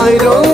I don't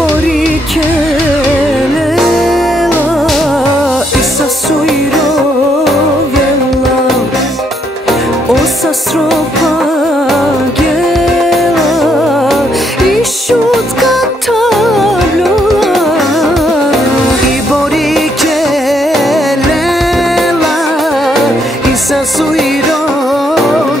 μέσα σου ηρόδελα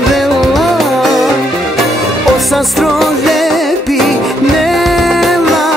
Όσα στρολέπει νέλα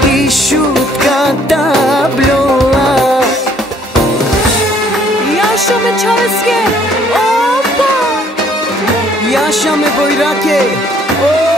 ναι, Ίσου καταπλώλα Γιάσα με τσάρεσκε, όπα. Γιάσα με βοηράκε, όπα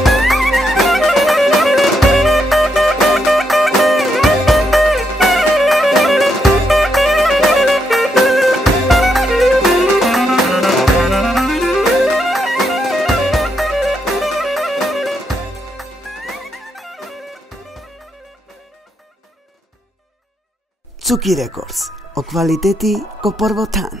Цуки Рекордс. О квалитети ко порвотан.